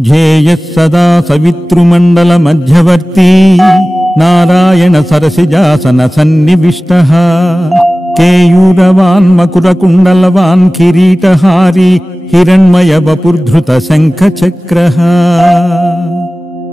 ध्येयः सदा सवितृमण्डलमध्यवर्ती। नारायण सरसिजासन सन्निविष्टः केयूरवान् मकुरकुण्डलवान् किरीटहारी हिरण्मय वपुर्धृत शङ्खचक्रः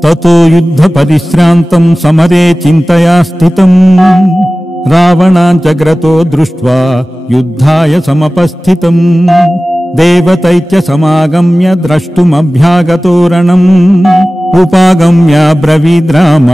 ततो युद्धपरिश्रान्तम् समरे चिन्तया स्थितम्। रावणाञ्चग्रतो दृष्ट्वा युद्धाय समपस्थितम् देवतैत्य समागम्य द्रष्टुमभ्यागतोरणम् उपागम्य ब्रवीद्राम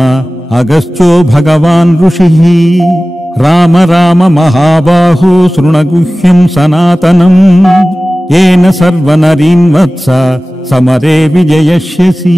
अगस्त्यो भगवान् ऋषिः राम राम महाबाहो शृणगुह्यम् सनातनम् येन सर्वनरीन् वत्स समरे विजयष्यसि।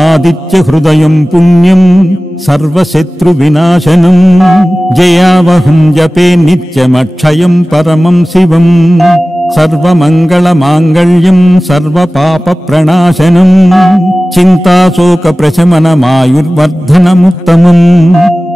आदित्य हृदयम् पुण्यम् सर्वशत्रुविनाशनम् जयावहम् जपे नित्यमक्षयम् परमम् शिवम् सर्वमङ्गलमाङ्गल्यम् सर्वपापप्रणाशनम् चिन्ताशोकप्रशमनमायुर्वर्धनमुत्तमम्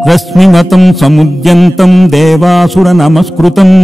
रश्मिमतम् समुद्यन्तम् देवासुरनमस्कृतम्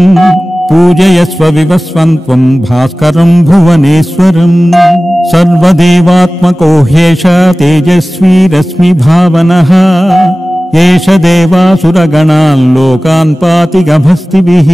पूजयस्व विवस्वन्त्वम् भास्करम् भुवनेश्वरम् सर्वदेवात्मको ह्येष तेजस्वी रश्मिभावनः एष देवासुरगणान् लोकान् पाति गभस्तिभिः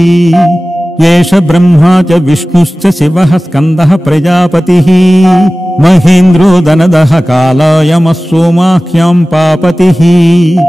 एष ब्रह्मा च विष्णुश्च शिवः स्कन्दः प्रजापतिः। महेन्द्रो दनदः कालायमः सोमाह्याम् पापतिः।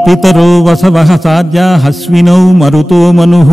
पितरो वसवः सार्या हस्विनौ मरुतो मनुः।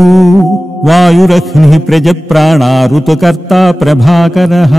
वायुरग्निः प्रजप्राणा ऋतुकर्ता प्रभाकरः।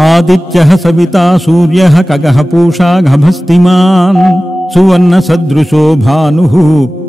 आदित्यः सविता सूर्यः खगः पूषा गभस्तिमान् सुवर्णसदृशो भानुः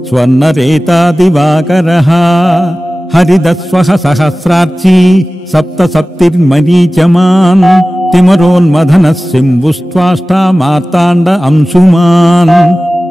स्वर्णरेता दिवाकरः हरिदस्वः सहस्रार्ची सप्त सप्तिर्मरीचमान् तिमरोन्मधनः सिम्बुस्त्वाष्टा मार्ताण्ड अंशुमान्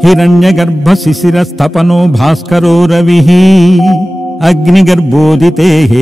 हिरण्यगर्भशिशिरस्तपनो भास्करो रविः अग्निगर्भोदितेः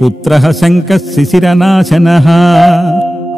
पुत्रः शङ्कः शिशिरनाशनः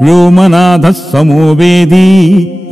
व्योमनाथः समो वेदी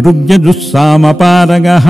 रुग्यजुस्सामपारगः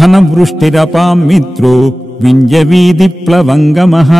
घनवृष्टिरपाम् मित्रो विञ्जवीदिप्लवङ्गमः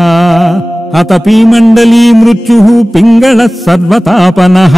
अतपीमण्डली मृत्युः पिङ्गळः सर्वतापनः।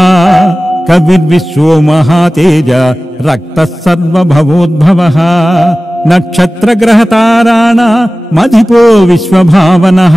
कविर्विश्वो महातेज रक्तः सर्वभवोद्भवः नक्षत्रग्रहताराण मधिपो विश्वभावनः।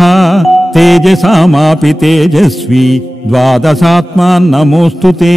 तेजसामापि तेजस्वी द्वादशात्मान्नमोऽस्तु ते।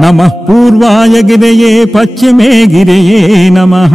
नमः पूर्वाय गिरये पश्चिमे गिरये नमः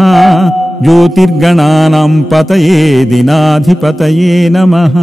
ज्योतिर्गणानाम् पतये दिनाधिपतये नमः।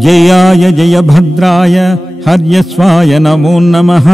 जयाय जयभद्राय हर्यस्वाय नमो नमः।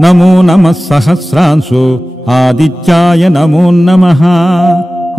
नमो नमः सहस्रांशो आदित्याय नमो नमः।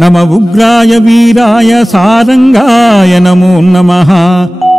नम उग्राय वीराय सारङ्गाय नमो नमः।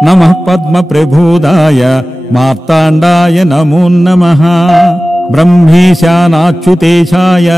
नमः पद्मप्रभोदाय मार्ताण्डाय नमो नमः ब्रह्मेशानाच्युतेशाय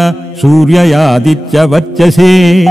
सूर्ययादित्यवर्चसे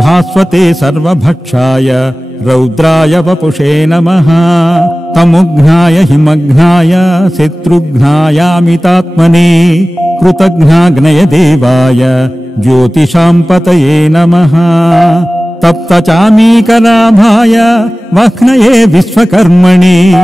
भास्वते सर्वभक्षाय रौद्राय वपुषे नमः। तमुघ्नाय हिमघ्नाय शत्रुघ्नायामितात्मने कृतघ्नाग्नय देवाय ज्योतिषाम् पतये नमः। तप्तचामीकराभाय वह्नये विश्वकर्मणे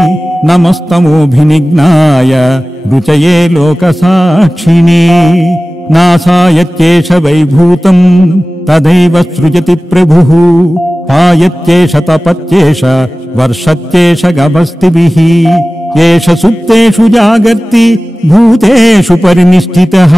नमस्तमोऽभिनिघ्नाय रुचये लोकसाक्षिणे नासायत्येष वैभूतम् तदैव सृजति प्रभुः पायत्येष तपत्येष वर्षत्येष गभस्तिभिः एष सुप्तेषु जागर्ति भूतेषु परिनिष्ठितः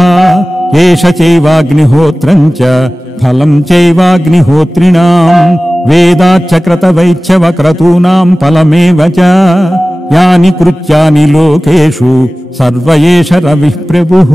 एष चैवाग्निहोत्रम् च फलम् चैवाग्निहोत्रिणाम् वेदाच्चक्रतवैच्छवक्रतूनाम् फलमेव च यानि कृत्यानि लोकेषु सर्व एष रविः प्रभुः।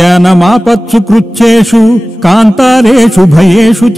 यानमापत्सु कृच्छेषु कान्तारेषु भयेषु च।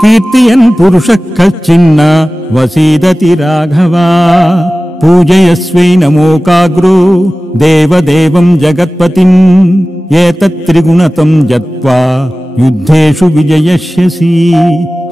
कीर्तियन् पुरुषः कश्चिन्न वसीदति राघवा। पूजयस्वै नमोकाग्रो देवदेवम् जगत्पतिम्। एतत्त्रिगुणतम् जत्वा युद्धेषु विजयष्यसि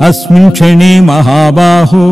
अस्मिन् क्षणे महाबाहो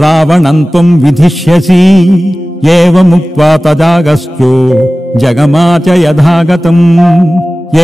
रावणम् त्वम् विधिष्यसि एवमुक्त्वा तदागस्त्यो जगमा च यथागतम्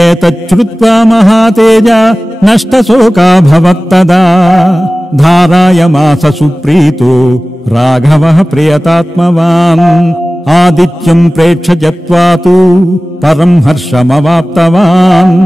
एतच्छ्रुत्वा महातेज नष्टशोकाभवत्तदा धारायमास सुप्रीतो राघवः प्रियतात्मवान्। आदित्यम् प्रेक्ष्य जत्वा तु परम् हर्षमवाप्तवान्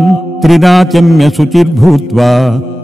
त्रिराचम्य शुचिर्भूत्वा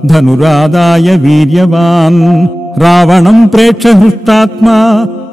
धनुरादाय वीर्यवान्। रावणम् प्रेक्ष हृष्टात्मा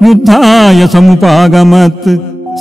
युद्धाय समुपागमत्।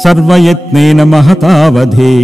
सर्वयत्नेन महतावधे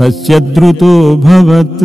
तस्य द्रुतोऽभवत्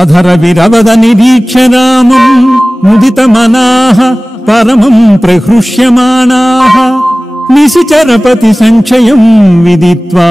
अधर विरवद निरीक्ष रामम् मुदितमनाः परमम् प्रहृष्यमाणाः। निशिचरपति सङ्क्षयम् विदित्वा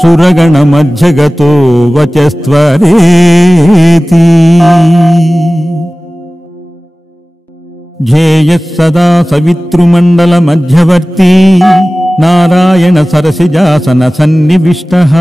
सुरगणमध्यगतो वचस्त्वरेति। ध्येयः सदा सवितृमण्डलमध्यवर्ती। नारायण सरसिजासन सन्निविष्टः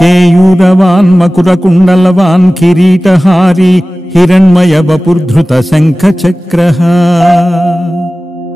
केयूरवान् मकुरकुण्डलवान् किरीटहारी। हिरण्मय वपुर्धृत शङ्खचक्रः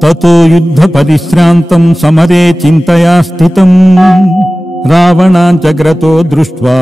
ततो युद्धपरिश्रान्तम् समरे चिन्तया स्थितम् रावणाञ्चग्रतो दृष्ट्वा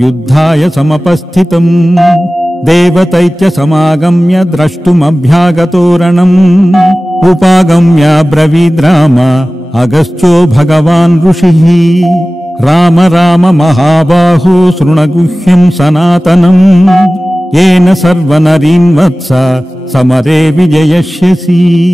युद्धाय समपस्थितम्। देवतैश्च समागम्य द्रष्टुमभ्यागतोरणम्। उपागम्य ब्रवीद्राम अगस्त्यो भगवान् ऋषिः। राम राम महाबाहो शृणगुह्यम् सनातनम्। येन सर्वनरीन् वत्स समरे विजयष्यसि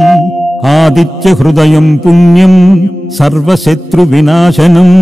आदित्य हृदयम् पुण्यम् सर्वशत्रुविनाशनम्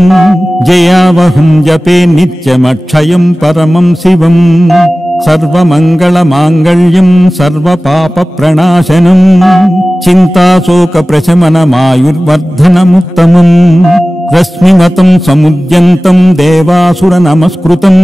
जयावहम् जपे नित्यमक्षयम् परमम् शिवम् सर्वमङ्गलमाङ्गल्यम् सर्वपापप्रणाशनम् चिन्ताशोकप्रशमनमायुर्वर्धनमुत्तमम् रश्मिमतम् समुद्यन्तम् देवासुर नमस्कृतम्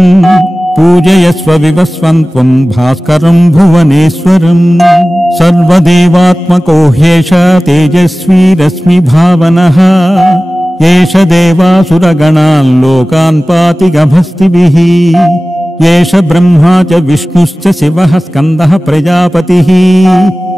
पूजयस्व विवस्वन्त्वम् भास्करम् भुवनेश्वरम् सर्वदेवात्मको ह्येष तेजस्वी रश्मिभावनः। एष देवासुरगणान् लोकान् पाति गभस्तिभिः एष ब्रह्मा च विष्णुश्च शिवः स्कन्दः प्रजापतिः।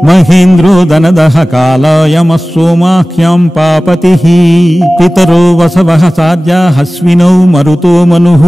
महेन्द्रो दनदः कालायमः सोमाह्याम् पापतिः। पितरो वसवः सार्या हस्विनौ मरुतो मनुः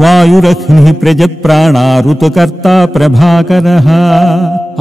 वायुरग्निः प्रजप्राणा ऋतुकर्ता प्रभाकरः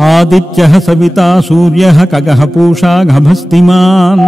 आदित्यः सविता सूर्यः खगः पूषा घभस्तिमान्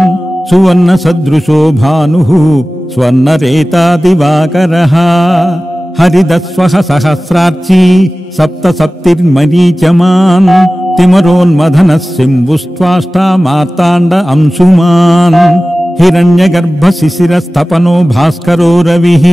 सुवर्णसदृशो भानुः स्वर्णरेता दिवाकरः हरिदस्वः सहस्रार्ची सप्त सप्तिर्मरीचमान् तिमरोन्मधनः सिम्बुस्त्वाष्टा मार्ताण्ड अंशुमान् हिरण्यगर्भशिशिरस्तपनो भास्करो रविः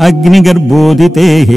अग्निगर्भोदितेः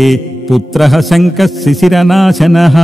पुत्रः शङ्कः शिशिरनाशनः।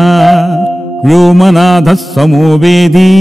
व्योमनाथः समो वेदी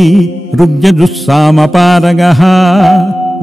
ऋग्यजुस्सामपारगः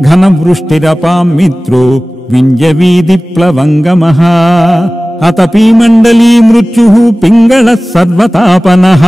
घनवृष्टिरपाम् मित्रो विञ्जवीदिप्लवङ्गमः अतपी मण्डली मृत्युः पिङ्गळः सर्वतापनः।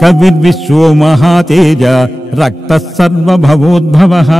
कविर्विश्वो महातेज रक्तः सर्वभवोद्भवः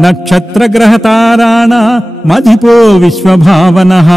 नक्षत्रग्रहताराणा मधिपो विश्वभावनः।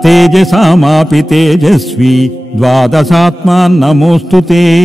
तेजसामापि तेजस्वी द्वादशात्मान्नमोऽस्तु ते।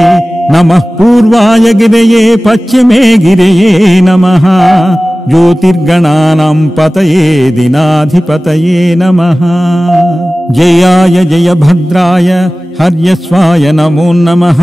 नमः पूर्वाय गिरये पश्चिमे गिरये नमः। ज्योतिर्गणानाम् पतये दिनाधिपतये नमः। जयाय जय भद्राय हर्यस्वाय नमो नमः।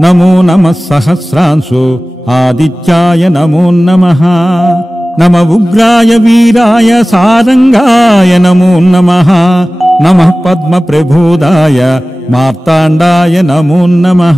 नमो नमः सहस्रांशो आदित्याय नमो नमः। नम उग्राय वीराय सारङ्गाय नमो नमः। नमः पद्मप्रबोधाय मार्ताण्डाय नमो नमः।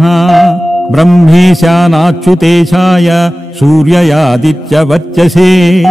ब्रह्मेशानाच्युतेशाय सूर्ययादित्यवर्चसे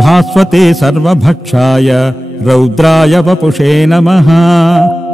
भास्वते सर्वभक्षाय रौद्राय वपुषे नमः।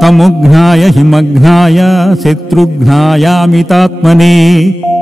तमुघ्नाय हिमघ्नाय शत्रुघ्नायामितात्मने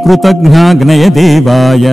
कृतघ्नाग्नय देवाय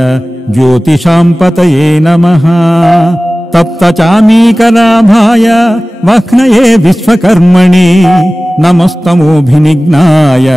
ज्योतिषाम् पतये नमः। तप्तचामीकराभाय वह्नये विश्वकर्मणि नमस्तमोऽभिनिघ्नाय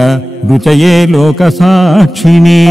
रुचये लोकसाक्षिणे।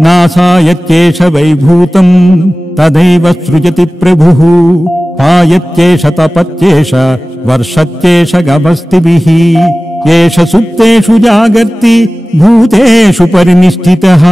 नासायत्येष वैभूतम् तदैव सृजति प्रभुः। पायत्येष तपत्येष वर्षत्येष गभस्तिभिः। एष सुप्तेषु जागर्ति भूतेषु परिनिष्ठितः।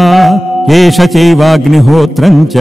एष चैवाग्निहोत्रम् च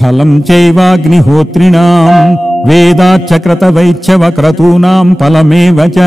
फलम् चैवाग्निहोत्रिणाम्। वेदाच्च क्रतवैच्छ वक्रतूनाम् फलमेव च।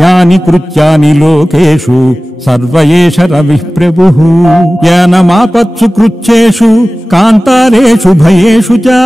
यानि कृत्यानि लोकेषु सर्व एष रविः प्रभुः। यानमापत्सु कृच्छेषु कान्तारेषु भयेषु च।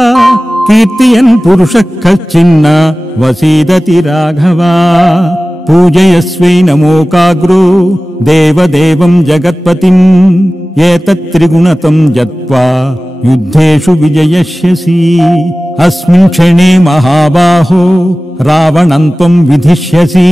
कीर्तियन् पुरुषः कश्चिन्न वसीदति राघवा पूजयस्वै नमोकाग्रो देवदेवम् जगत्पतिम् एतत्त्रिगुणतम् जत्वा युद्धेषु विजयष्यसि। अस्मिन् क्षणे महाबाहो रावणम् त्वम् विधिष्यसि।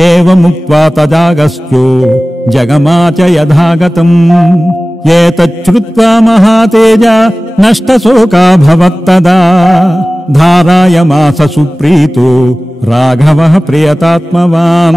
एवमुक्त्वा तदागस्त्यो जगमाच यथागतम् एतच्छ्रुत्वा महातेज नष्टशोकाभवत्तदा। धारायमास सुप्रीतो राघवः प्रियतात्मवान्।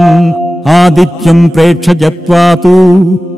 आदित्यम् प्रेक्ष जत्वा तु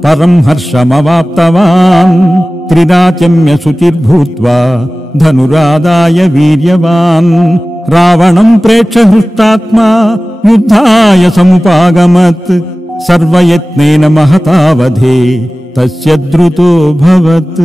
परम् हर्षमवाप्तवान्। त्रिराचम्य शुचिर्भूत्वा धनुरादाय वीर्यवान्। रावणम् प्रेक्ष हृष्टात्मा युद्धाय समुपागमत्। सर्वयत्नेन महतावधे तस्य द्रुतोऽभवत्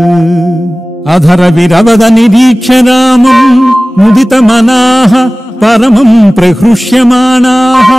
अधरविरवद निरीक्ष रामम् मुदितमनाः परमम् प्रहृष्यमाणाः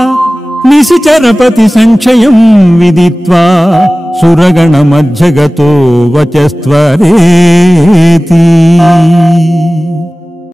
निशिचरपति सङ्क्षयम् विदित्वा सुरगणमध्यगतो वचस्त्वरेति